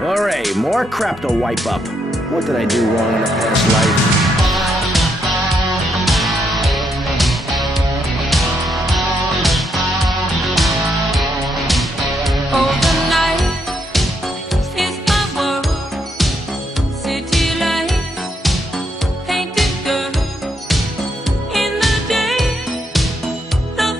Alright, more crap to wipe up. What did I do wrong in a past life?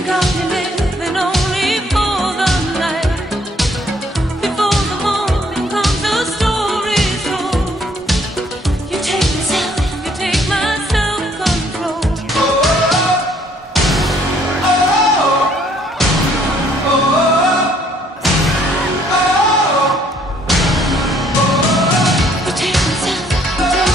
I'm gonna.